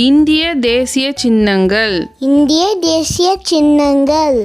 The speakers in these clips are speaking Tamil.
இந்திய தேசிய சின்னங்கள். இந்திய தேசிய சின்னங்கள்.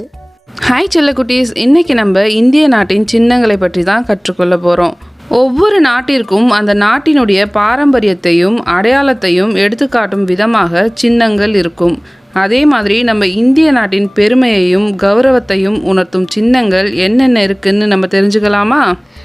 ஹாய் செல்லக்குட்டீஸ் இன்னைக்கு நம்ம இந்திய நாட்டின் சின்னங்களை பற்றி தான் கற்றுக்கொள்ள போகிறோம் ஒவ்வொரு நாட்டிற்கும் அந்த நாட்டினுடைய பாரம்பரியத்தையும் அடையாளத்தையும் எடுத்துக்காட்டும் விதமாக சின்னங்கள் இருக்கும். அதே மாதிரி நம்ம இந்திய நாட்டின் பெருமையையும் கௌரவத்தையும் உணர்த்தும் சின்னங்கள் என்னென்ன இருக்குன்னு நம்ம தெரிஞ்சுக்கலாமா?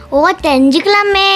ஓ தெரிஞ்சுக்கலாமே.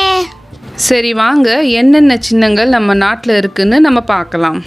சரி வாங்க என்னென்ன சின்னங்கள் நம்ம நாட்டில் இருக்குன்னு நம்ம பார்க்கலாம்.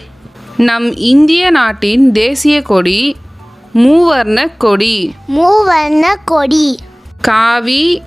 நம் இந்திய நாட்டின் தேசிய கொடி மூவர்ண கொடி. மூவர்ண கொடி. காவி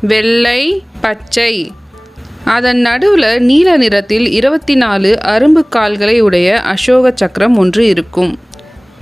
வெள்ளை பச்சை. அதன் நடுவில் நீல நிறத்தில் இருபத்தி நாலு அரும்பு கால்களை உடைய அசோக சக்கரம் ஒன்று இருக்கும்.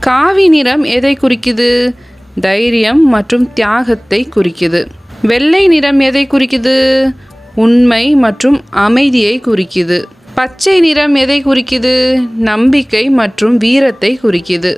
காவி நிறம் எதை குறிக்குது? தைரியம் மற்றும் தியாகத்தை குறிக்குது. வெள்ளை நிறம் எதை குறிக்குது? உண்மை மற்றும் அமைதியை குறிக்குது. பச்சை நிறம் எதை குறிக்குது? நம்பிக்கை மற்றும் வீரத்தை குறிக்குது.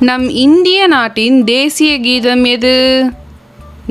நம் இந்திய நாட்டின் தேசிய கீதம் எது?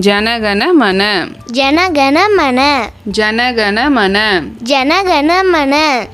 ஜனகன மன. ஜனகண மன. ஜனகன மன. ஜனகண மன.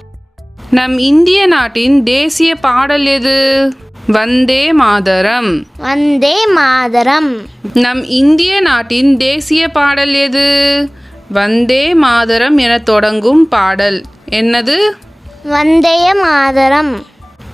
நம் இந்திய நாட்டின் தேசிய பாடல் எது? வந்தே மாதரம். வந்தே மாதரம். நம் இந்திய நாட்டின் தேசிய பாடல் எது? வந்தே மாதரம் என தொடங்கும் பாடல். என்னது? வந்தே மாதரம்.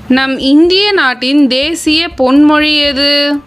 நம் இந்திய நாட்டின் தேசிய பொன்மொழி எது?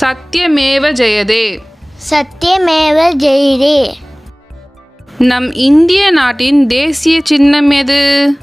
சத்தியமேவ ஜெயதே. சத்தியமேவ ஜெயதே. நம் இந்திய நாட்டின் தேசிய சின்னம் எது?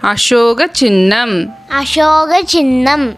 அசோக சின்னம். அசோக சின்னம்.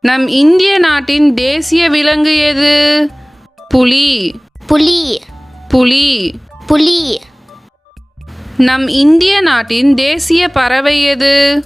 நம் இந்திய நாட்டின் தேசிய விலங்கு எது? புலி. புலி. புலி. புலி. நம் இந்திய நாட்டின் தேசிய பறவை எது?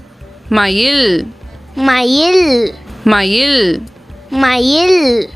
மயில். மயில். மயில். மயில்.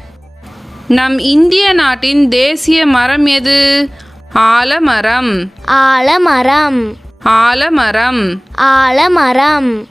நம் இந்திய நாட்டின் தேசிய மரம் எது? ஆலமரம். ஆலமரம். ஆலமரம். ஆலமரம்.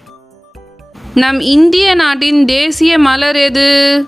நம் இந்திய நாட்டின் தேசிய மலர் எது?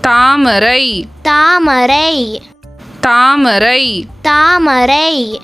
தாமரை. தாமரை. தாமரை. தாமரை.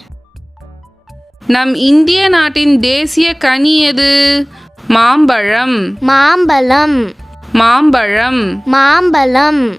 நம் இந்திய நாட்டின் தேசிய கனி எது? மாம்பழம். மாம்பழம். மாம்பழம். மாம்பழம்.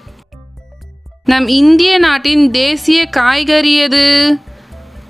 நம் இந்திய நாட்டின் தேசிய காய்கறி எது?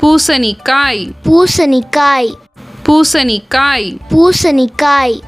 பூசணிக்காய். பூசணிக்காய். பூசணிக்காய். பூசணிக்காய்.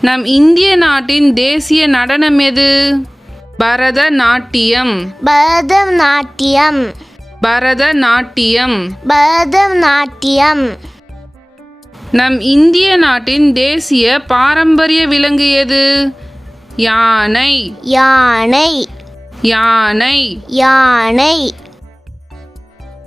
நம் இந்திய நாட்டின் தேசிய நடனம் எது? பரதநாட்டியம். பரதநாட்டியம். பரதநாட்டியம். பரதநாட்டியம். நம் இந்திய நாட்டின் தேசிய பாரம்பரிய விலங்கு எது? யானை. யானை. யானை. யானை.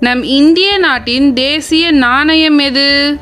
நம் இந்திய நாட்டின் தேசிய நாணயம் எது?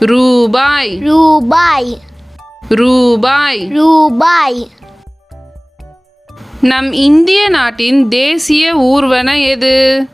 ரூபாய். ரூபாய். ரூபாய். ரூபாய். நம் இந்திய நாட்டின் தேசிய ஊர்வன எது?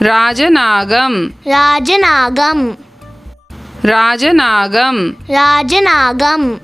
ராஜநாகம். ராஜநாகம். ராஜநாகம். ராஜநாகம்.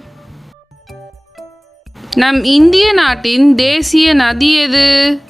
நம் இந்திய நாட்டின் தேசிய நதி எது?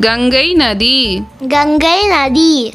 கங்கை நதி. கங்கை நதி.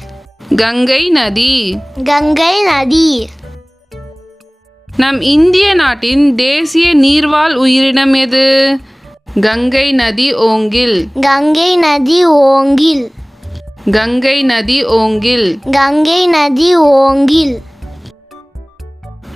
கங்கை நதி. கங்கை நதி. நம் இந்திய நாட்டின் தேசிய நீர்வாழ் உயிரினம் எது? கங்கை நதி ஓங்கில். கங்கை நதி ஓங்கில். கங்கை நதி ஓங்கில். கங்கை நதி ஓங்கில்.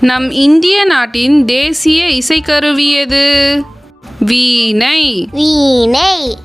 நம் இந்திய நாட்டின் தேசிய இசைக்கருவி எது வீணை. வீணை.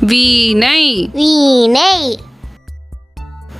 வீணை. வீணை.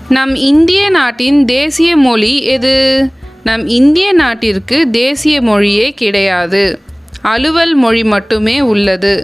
நம் இந்திய நாட்டின் தேசிய மொழி எது? நம் இந்திய நாட்டிற்கு தேசிய மொழியே கிடையாது. அலுவல் மொழி மட்டுமே உள்ளது.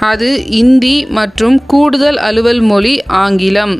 அது இந்தி மற்றும் கூடுதல் அலுவல் மொழி ஆங்கிலம்.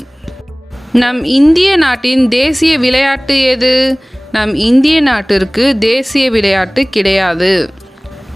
நம் இந்திய நாட்டின் தேசிய விளையாட்டு எது? நம் இந்திய நாட்டிற்கு தேசிய விளையாட்டு கிடையாது.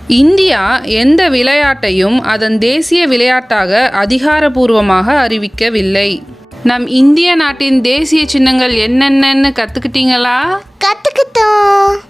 இந்தியா எந்த விளையாட்டையும் அதன் தேசிய விளையாட்டாக அதிகாரபூர்வமாக அறிவிக்கவில்லை. நம் இந்திய நாட்டின் தேசிய சின்னங்கள் என்னென்னன்னு கத்துக்கிட்டீங்களா? கத்துக்கிட்டோம்.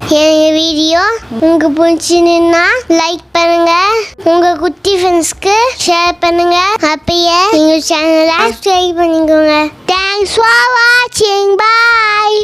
எங்க வீடியோ உங்க பிடிச்சிருந்தா லைக் பண்ணுங்க. உங்க குட்டி ஃப்ரெண்ட்ஸ்க்கு ஷேர் பண்ணுங்க. அப்பயே எங்கள் சேனலை சப்ஸ்கிரைப் பண்ணிக்கோங்க. தேங்க்ஸ் ஃபார் வாட்சிங் பாய்